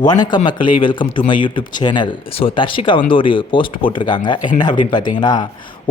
வணக்கம் மக்களே welcome to my YouTube channel so Darshika வந்து ஒரு போஸ்ட் போட்டிருக்காங்க. என்ன அப்படின்னு பார்த்தீங்கன்னா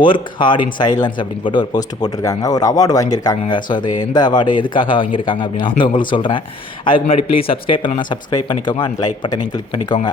ஒர்க் ஹார்ட் இன் சைலன்ஸ் அப்படின்னு போட்டு ஒரு போஸ்ட் போட்டிருக்காங்க. ஒரு அவார்டு வாங்கியிருக்காங்க ஸோ அது எந்த அவார்டு எதுக்காக வாங்கியிருக்காங்க அப்படின்னு நான் வந்து உங்களுக்கு சொல்கிறேன் அதுக்கு முன்னாடி ப்ளீஸ் சப்ஸ்கிரைப் பண்ணலன்னா சப்ஸ்கிரைப் பண்ணிக்கோங்க. அண்ட் லைக் பட்டனையும் கிளிக் பண்ணிக்கோங்க.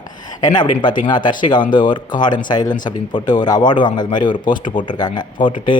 என்ன அப்படின்னு பார்த்தீங்கன்னா தர்ஷிகா வந்து ஒர்க் ஹார்ட் இன் சைலன்ஸ் அப்படின்னு போட்டு ஒரு அவார்டு வாங்கினது மாதிரி ஒரு போஸ்ட் போட்டிருக்காங்க. போட்டுட்டு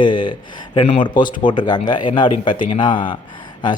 ரெண்டு மூணு போஸ்ட் போட்டிருக்காங்க. என்ன அப்படின்னு பார்த்தீங்கன்னா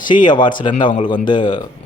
ஸ்ரீ அவார்ட்ஸ்லேருந்து அவங்களுக்கு வந்து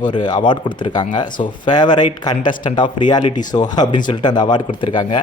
ஒரு அவார்ட் கொடுத்துருக்காங்க. So favourite contestant of reality show அப்படின்னு சொல்லிட்டு அந்த அவார்டு கொடுத்துருக்காங்க.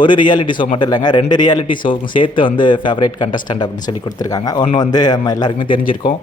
ஒரு ரியாலிட்டி ஷோ மட்டும் இல்லைங்க ரெண்டு ரியாலிட்டி ஷோக்கும் சேர்த்து வந்து ஃபேவரைட் கண்டஸ்டன்ட் அப்படின்னு சொல்லி கொடுத்துருக்காங்க. ஒன்று வந்து நம்ம எல்லாருக்குமே தெரிஞ்சிருக்கோம்.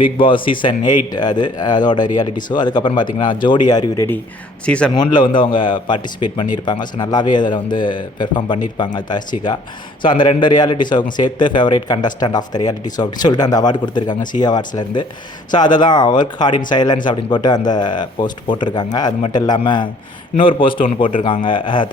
பிக் பாஸ் சீசன் எயிட் அது அதோட ரியாலிட்டி ஷோ அதுக்கப்புறம் பார்த்தீங்கன்னா ஜோடி ஆர் யூ ரெடி சீசன் ஒனில் வந்து அவங்க பார்ட்டிசிபேட் பண்ணியிருப்பாங்க. ஸோ நல்லாவே அதில் வந்து பெர்ஃபார்ம் பண்ணியிருப்பாங்க தர்ஷிகா. ஸோ அந்த ரெண்டு ரியாலிட்டி ஷோக்கும் சேர்த்து favourite contestant of the reality show அப்படின்னு சொல்லிட்டு அந்த அவார்டு கொடுத்துருக்காங்க சி அவார்ட்ஸ்லேருந்து ஸோ அதை தான் ஒர்க் ஹார்ட் இன் சைலன்ஸ் அப்படின்னு போட்டு அந்த போஸ்ட் போட்டிருக்காங்க. அது மட்டும் இல்லாமல் இன்னொரு போஸ்ட் ஒன்று போட்டிருக்காங்க. அஹ்,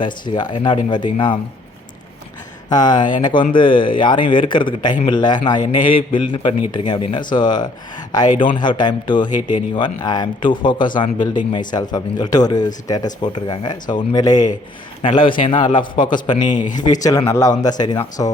என்ன அப்படின்னு பார்த்தீங்கன்னா எனக்கு வந்து யாரையும் வெறுக்கிறதுக்கு டைம் இல்லை. நான் என்னையே பில்ட் பண்ணிக்கிட்டு இருக்கேன் அப்படின்னு. So I don't have time to hate anyone I am to focus on building myself அப்படின்னு சொல்லிட்டு ஒரு ஸ்டேட்டஸ் போட்டிருக்காங்க. ஸோ உண்மையிலே நல்ல விஷயம் தான் நல்லா ஃபோக்கஸ் பண்ணி ஃப்யூச்சரில் நல்லா வந்தால் சரி தான் ஸோ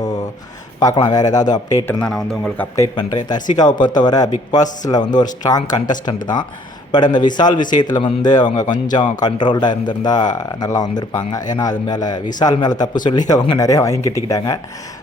பார்க்கலாம். வேறு ஏதாவது அப்டேட் இருந்தால் நான் வந்து உங்களுக்கு அப்டேட் பண்ணுறேன் தர்சிகாவை பொறுத்தவரை பிக் பாஸில் வந்து ஒரு ஸ்ட்ராங் கண்டஸ்டன்ட் தான். பட் அந்த விசால் விஷயத்தில் வந்து அவங்க கொஞ்சம் கண்ட்ரோல்டாக இருந்திருந்தால் நல்லா வந்திருப்பாங்க. ஏன்னா அது மேலே விசால் மேலே தப்பு சொல்லி அவங்க நிறைய வாங்கி கட்டிக்கிட்டாங்க.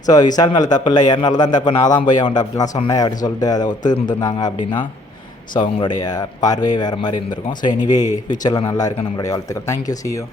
ஸோ விசால் மேலே தப்பு இல்லை என் மேலே தான் தப்பு நான் தான் போய் அவன்கிட்ட அப்படிலாம் சொன்னேன் அப்படின்னு சொல்லிட்டு அதை ஒத்து இருந்திருந்தாங்க அப்படின்னா ஸோ அவங்களுடைய பார்வையே வேறு மாதிரி இருந்திருக்கும். ஸோ எனிவே ஃப்யூச்சரில் நல்லா இருக்குது நம்மளுடைய வாழ்த்துக்கள். தேங்க்யூ சியோ